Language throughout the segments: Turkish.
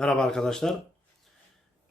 Merhaba arkadaşlar.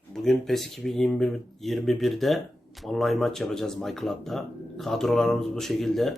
Bugün PES 2021'de online maç yapacağız MyClub'da. Kadrolarımız bu şekilde.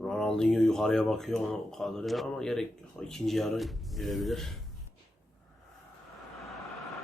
Ronaldinho yukarıya bakıyor onu kaldırıyor ama gerek yok. İkinci yarı girebilir.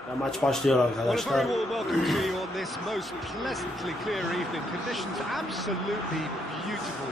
Ve maç başlıyor arkadaşlar. very warm welcome to you on this most pleasantly clear evening. Conditions absolutely beautiful.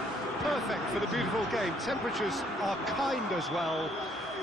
Perfect for the beautiful game. Temperatures are kind as well.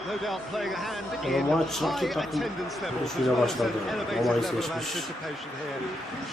No doubt playing a hand Ama in maç high rakip takım as başladı. Roma'yı seçmiş. anticipation here.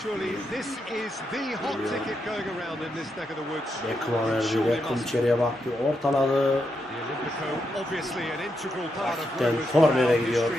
Surely this is the hot Geliyor. ticket going around in this neck of the woods. Beckham'a verdi. Beckham içeriye baktı. Ortaladı. The Olympico obviously an integral part of Rakipten kornere gidiyor.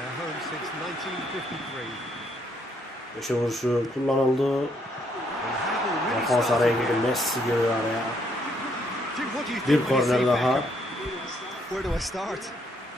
History. Their home since 1953. Köşe vuruşu kullanıldı. Defans araya girdi. Messi giriyor araya. Bir korner daha. Where do I start?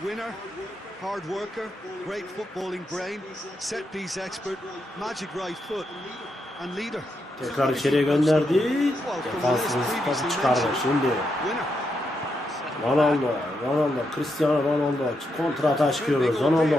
Winner, hard worker, great footballing brain, set piece expert, magic right foot, and leader. Tekrar içeriye gönderdi. Defansımız topu çıkardı. Şimdi Winner. Ronaldo, Ronaldo, Cristiano Ronaldo kontra atağa çıkıyoruz. Ronaldo.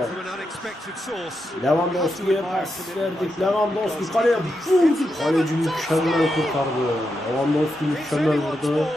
Lewandowski'ye pas verdik. Lewandowski kaleye vurdu. Kaleci mükemmel kurtardı. Lewandowski mükemmel vurdu.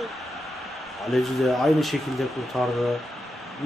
Kaleci de aynı şekilde kurtardı.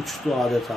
Uçtu adeta.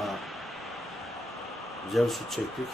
Güzel şut çektik.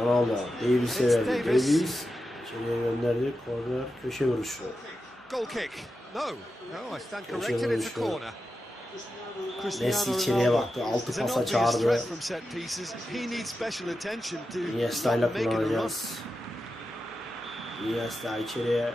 Ronaldo. Davis'e verdi. Davis. İçeriye gönderdi. Korner köşe vuruşu. Goal kick. No, no, I stand corrected. It's a vuruşu. corner. Messi içeriye baktı. Altı pasa çağırdı. Iniesta ile kullanacağız. Iniesta içeriye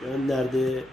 gönderdi.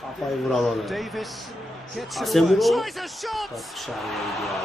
Kafayı vuramadı. Davis gets it Casemiro. away. Tries a shot. Top dışarıya gidiyor.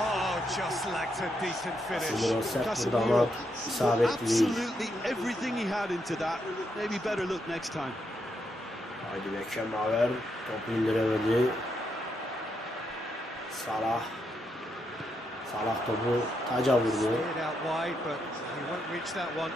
Oh, just lacked a decent finish. Casemiro sert vurdu ama isabetli değil. Absolutely everything he had into that. Maybe better look next time. Haydi Beckenbauer topu indiremedi. Salah. Salah topu taca vurdu. Out wide, but he won't reach that one.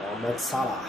Muhammed Salah.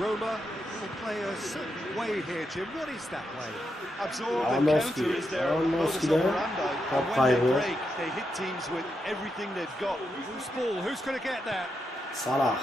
Roma will play a certain way here, Jim. What is that way? Absorb and counter is their Lewandowski modus operandi. top And when they break, they hit teams with everything they've got. Who's ball? Who's going to get that? Salah.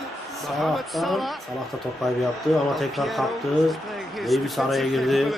Salah'tan, Salah. Salah da top kaybı yaptı ama tekrar kaptı. Davis araya girdi.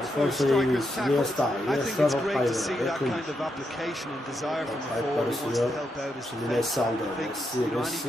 Alfonso Davis. Iniesta, Iniesta top kaybı. see that Beckham. kind of application and desire from the Kayıpları forward who wants siliyor. to help out his Şimdi. Messi aldı. Messi, Messi.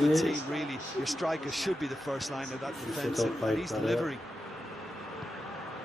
defense, top kayıpları.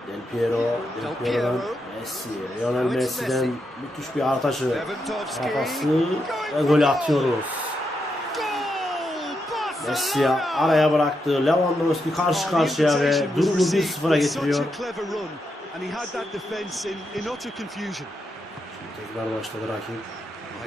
Del Piero, Del Piero'dan Piero. Messi. Lionel Messi'den Messi. müthiş bir artaşı. Kafası ve golü atıyoruz. Barcelona! araya bıraktı. Lewandowski karşı karşıya ve durumu received 1-0'a with such getiriyor. Tekrar başladı rakip.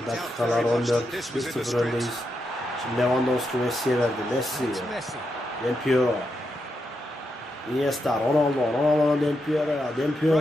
Dakikalar very much 14. that this was in the 1-0 script. öndeyiz. Şimdi Lewandowski Messi'ye verdi. Messi. Messi. Del Piero. Iniesta, Ronaldo, Ronaldo, Del Piero, Del Piero.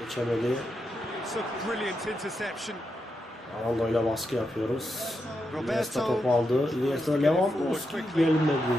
Geçemedi. It's a brilliant interception. Ronaldo ile baskı yapıyoruz. Iniesta topu aldı. Iniesta Lewandowski gelmedi.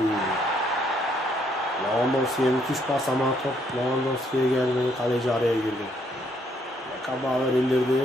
Lewandowski'ye müthiş pas ama top Lewandowski'ye gelmedi. Kaleci araya girdi. Beckenbauer indirdi.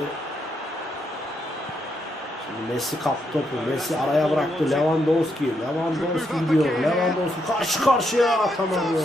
Şimdi Messi kaptı topu. Messi araya bıraktı. Lewandowski. Lewandowski gidiyor. Lewandowski karşı karşıya atamadı.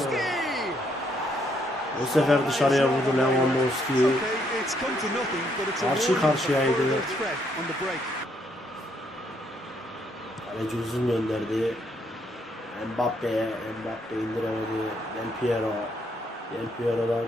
Bu sefer dışarıya vurdu Lewandowski. Karşı karşıyaydı. Kaleci uzun gönderdi. Mbappe'ye. Mbappe indiremedi. Del Piero. Del Piero'dan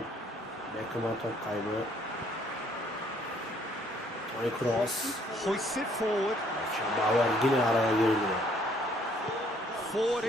Beckham'a top kaybı. Toni Kroos. Beckenbauer yine araya girdi.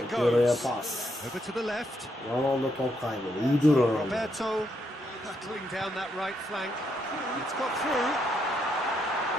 Goes. pas. Over to the left. Ronaldo top kaybı. Uyudu Ronaldo. Roberto battling down that right flank. It's got through.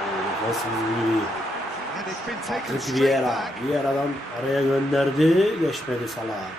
Oo, Nasıl bir Patrick Vieira. Vieira'dan araya gönderdi. Geçmedi Salah.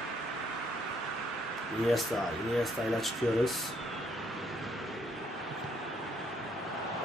Iniesta. Iniesta ile çıkıyoruz.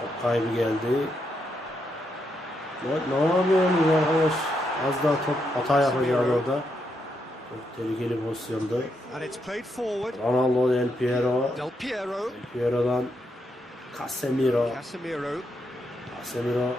Top kaybı geldi. Ne, ne yapıyorsunuz arkadaş? Az daha top hata yapacağım orada. Çok tehlikeli forward. Ronaldo Del Piero. Del Piero. Del Piero'dan Casemiro. Casemiro. Casemiro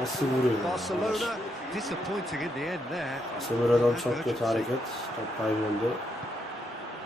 nasıl vuruyor? Barcelona disappointing in the end there. Casemiro'dan çok kötü hareket. Top kayboldu.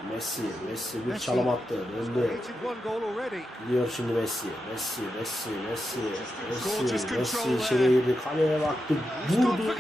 Messi, Messi bir çalım attı. Döndü. Gidiyor şimdi Messi. Messi, Messi, Messi. Messi, Messi içeriye girdi. Kaleye baktı. Vurdu.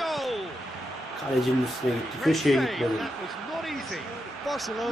Kalecinin üstüne gitti. Köşeye gitmedi.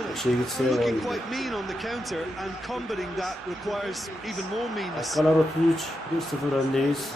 Köşeye gitse are gol looking gidiyor. quite mean on the counter, and combating that requires even more meanness. Dakikalar 33. 1-0 öndeyiz.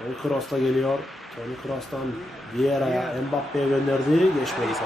Davis. Toni Kroos'la geliyor. Toni Kroos'tan Vieira'ya, Vieira. Mbappe'ye gönderdi. Geçmedi. out.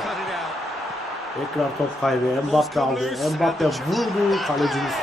Tekrar top kaybı. Mbappe aldı. Mbappe vurdu. Kalecimiz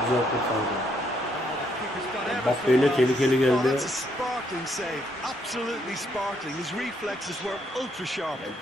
güzel kurtardı. Mbappe ile tehlikeli geldi.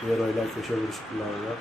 Piero ile köşe vuruşu kullanacak.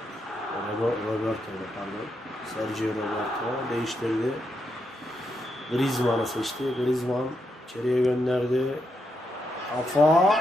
Robo- Roberto ile pardon. Sergio Roberto değiştirdi. Griezmann'ı seçti. Griezmann içeriye gönderdi. Kafa. Oo,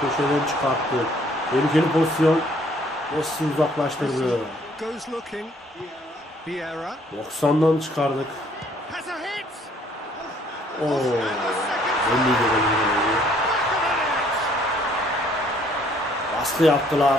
köşeden çıkarttı. Tehlikeli pozisyon. Messi uzaklaştırdı. Goes looking. Vieira. 90'dan çıkardık. Oo. Baskı yaptılar.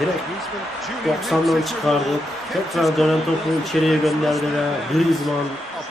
Direkt of the net. Griezmann, duly 90'dan roots it çıkardık. Tekrar dönen topu içeriye gönderdi ve Griezmann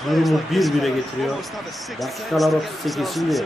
durumu 1-1'e getiriyor. Dakikalar 38 şimdi.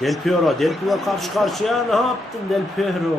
Del Piero, Del Piero karşı karşıya ne yaptın Del Piero?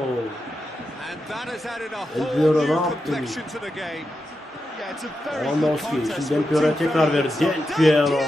Del Piero ne yaptın? Lewandowski, şimdi Del Piero'ya tekrar good Del. Piero.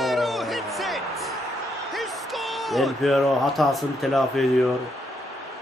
Del Piero hatasını telafi ediyor.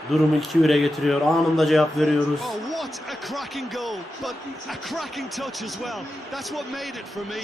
Durumu 2-1'e getiriyor. Anında cevap veriyoruz. Oh, what a cracking goal, but a cracking touch as well. That's what made it for me.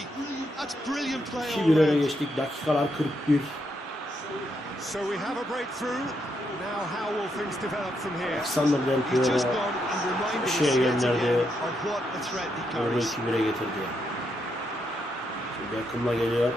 That's brilliant play all 2-1'e round. geçtik. Dakikalar 41. So we have a breakthrough. Now how will things develop from here? Alexander us Şeye gönderdi. again of what a threat he durumu carries. 2-1'e getirdi. Şimdi yakınma geliyor.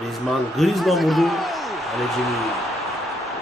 Griezmann, Griezmann vurdu. Kalecini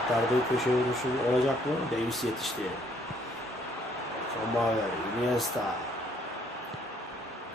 kurtardı. Köşe vuruşu olacak mı? Davis yetişti. Kambayer, Iniesta.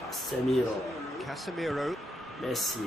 Casemiro. Casemiro. Messi.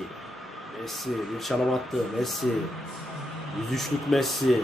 Messi bir çalım attı. Messi. 103'lük Messi.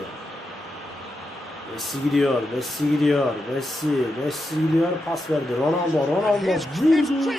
Messi gidiyor. Messi gidiyor. Messi. Messi gidiyor. Pas verdi. Ronaldo. Ronaldo vurdu.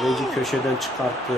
Kaleci köşeden çıkarttı.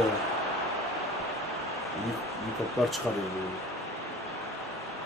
İyi, iyi toplar çıkarıyor. Kaleci. A chance to play it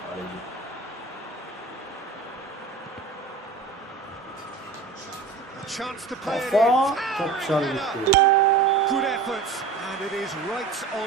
Kafa. Top dışarı gitti.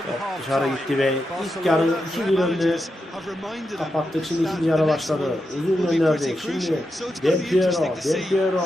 Top dışarı gitti ve ilk yarı 2-1 önde kapattık. Şimdi ikinci yarı başladı. Uzun gönderdi. Şimdi Del Piero. Del Piero.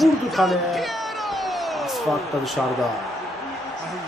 Vurdu kaleye. Asfaltta dışarıda. A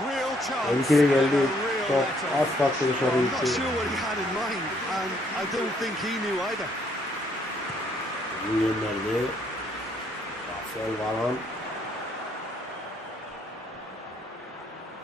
real chance. Tehlikeli geldi. Top battle. asfaltta dışarı I'm not gitti. sure what he had in mind, and I don't think he knew either. Uzun gönderdi. Rafael Varane.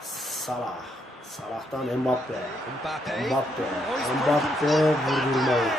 Salah. Salah'tan Mbappe. Mbappe. Mbappe. Oh, Mbappe vurdurmayı.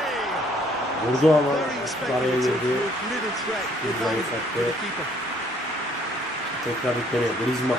Vurdu ama araya girdi. Bir zayıf attı. Tekrar yükleniyor. Griezmann.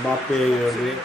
Mbappe'ye gördü.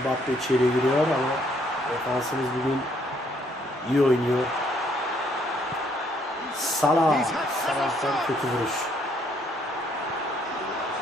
Mbappe içeri giriyor ama defansımız bugün iyi oynuyor. Salah. Salah'tan kötü vuruş.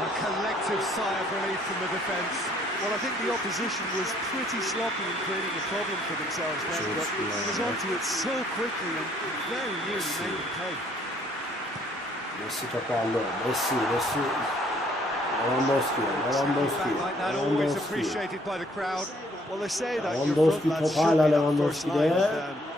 A collective sigh of relief from the defence. Well, I think the opposition was pretty sloppy in creating a problem for themselves then, Sure, but yeah, was onto it so quickly and very nearly made them pay. Messi topu aldı. Messi, Messi. Lewandowski, Lewandowski, Lewandowski. Lewandowski top hala Lewandowski'de.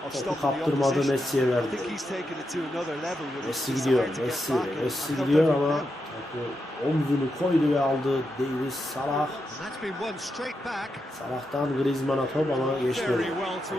um, Topu kaptırmadı. Messi'ye verdi. Messi gidiyor, Messi, Messi gidiyor ama topu omzunu koydu ve aldı Davis Salah. Salah'tan Griezmann'a top ama geçmedi.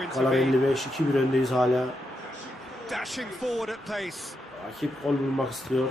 Dakikalar intervene. 55, 2-1 öndeyiz hala. Rakip gol bulmak istiyor.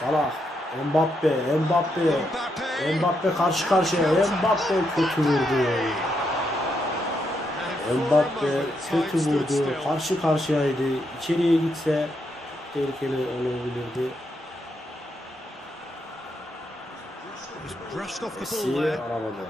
Salah, Mbappe, Mbappe. Mbappe. Karşı karşıya. Mbappe kötü vurdu. Mbappe kötü vurdu. Karşı karşıyaydı. İçeriye gitse tehlikeli olabilirdi. Messi aramadı.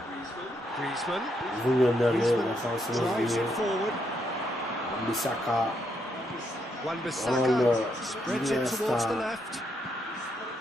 Uzun gönderdi. Defansımız iyi. Wan-Bissaka Ronaldo. Iniesta. the left. He spotted the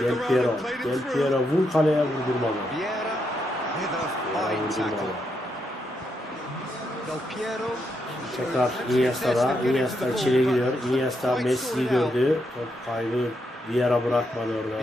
Del Piero. Del. Piero vur kaleye. Del Piero. Tekrar Iniesta'da. Iniesta içeri gidiyor. Iniesta Messi'yi gördü. Top kaybı Vieira bırakmadı orada.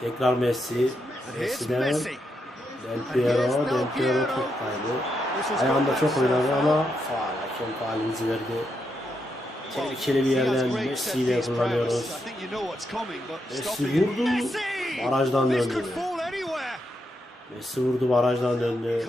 Tekrar Messi. Messi'den Messi. Del Piero. Del Piero top kaybı. Ayağında çok oynadı ama faal. Hakem faalimizi verdi. Tehlikeli bir yerden Messi ile kullanıyoruz. Messi vurdu. Barajdan döndü. Messi vurdu barajdan döndü.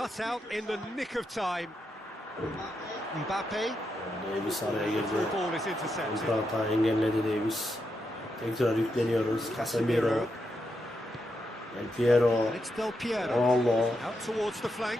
Davis araya girdi. Kontrata engelledi Davis. Tekrar yükleniyoruz. Casemiro. Del Piero. Ronaldo.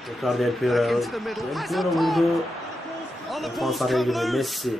Tekrar Del Piero. Del Piero vurdu. Defans araya girdi. Messi.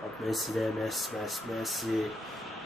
Top Messi'de. Messi, Messi, Messi.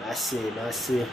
Messi, Messi.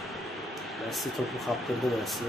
Messi topu kaptırdı Messi.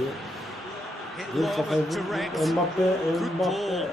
Low kafayı and direct. vur. Mbappe. Mbappe.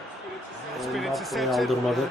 Mbappe'yi aldırmadık.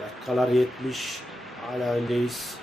Dakikalar 70. Hala öndeyiz.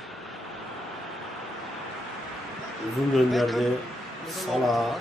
Uzun gönderdi. Salah.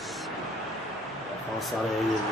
Defans araya girdi.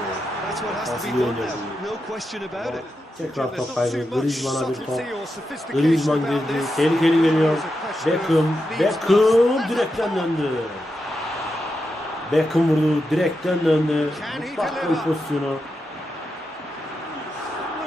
Bir done oynuyor Tekrar top kaybı. Griezmann'a bir top. Griezmann girdi. Tehlikeli geliyor. Beckham. Beckham direkten döndü. Beckham vurdu. Direkten döndü. Mutlak gol pozisyonu.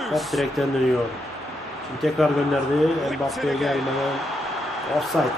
Top direkten dönüyor. Şimdi tekrar gönderdi. Mbappe'ye gelmeden. Offside mi?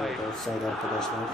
Evet, offside arkadaşlar.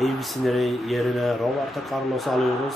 Davis'in yerine Roberto Carlos alıyoruz.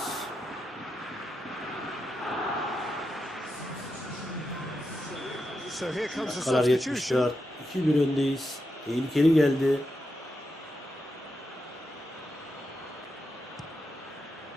So here comes the Dakikalar substitution. 74. 2-1 öndeyiz. Tehlikeli geldi.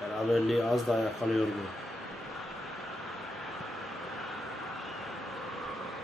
Beraberliği az daha yakalıyordu.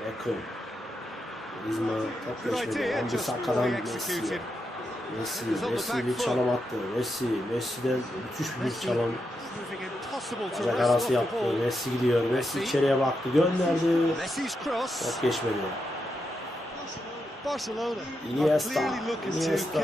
Beckham. Griezmann top geçmedi. poorly Messi. Messi, Messi bir çalım attı. Messi, Messi'den müthiş bir çalım. Off arası yaptı. Messi gidiyor. Messi içeriye baktı. Gönderdi. Top geçmedi. Iniesta. Iniesta.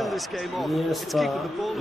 Iniesta.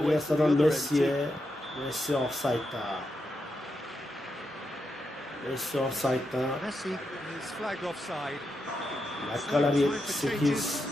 Iniesta'dan. Messi'ye. Messi offside'da. Messi offside'da. Dakikalar Time for 78.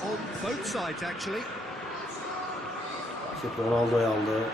Rakip Ronaldo'yu aldı.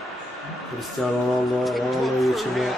Cristiano Ronaldo. Ronaldo'yu. Geçirdi,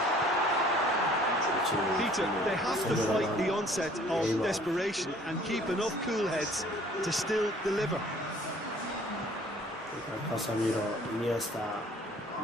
Peter, they have to fight the onset of desperation and keep enough cool heads to still deliver. Casemiro. Iniesta.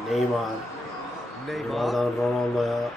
Neymar. Neymar. Neymar'dan Ronaldo'ya.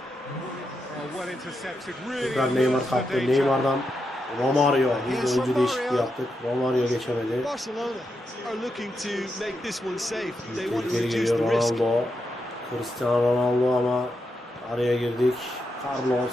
Oh, Tekrar Neymar kaptı. Neymar'dan Romario. De oyuncu değişikliği yaptık. Romario geçemedi. Reduce geliyor. Ronaldo. Cristiano Ronaldo ama araya girdik. Carlos.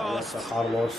Alasa. Carlos.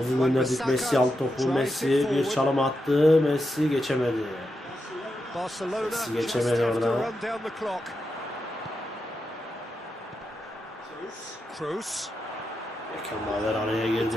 Uzun gönderdik Messi aldı topu. Messi bir çalım attı. Messi geçemedi. Messi geçemedi orada. run Bauer araya girdi.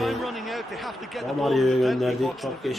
Romario'ya means a geçmedi.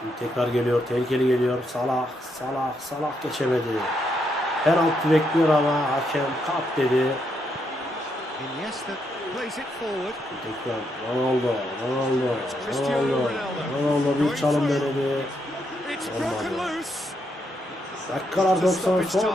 Şimdi tekrar geliyor. Tehlikeli geliyor. Salah. Salah. Salah geçemedi. Penaltı bekliyor ama hakem kap dedi. Tekrar Ronaldo. Ronaldo. Ronaldo. Ronaldo. Bir çalım denedi. Olmadı. Dakikalar The 90 stoppage son.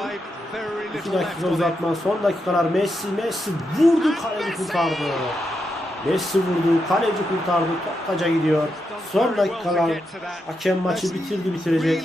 Time. Very 2 little left dakika uzatma. Son dakikalar Messi. Messi vurdu. Kaleci kurtardı. Messi vurdu. Kaleci kurtardı. Top taca gidiyor. Son dakikalar. Hakem maçı bitirdi bitirecek.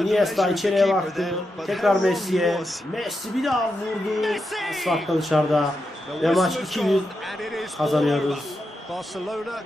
Iniesta içeriye baktı. Tekrar Messi'ye. Messi bir daha vurdu. Asfaltta dışarıda. Ve maç whistle 2-1 has gone and it is all kazanıyoruz. Barcelona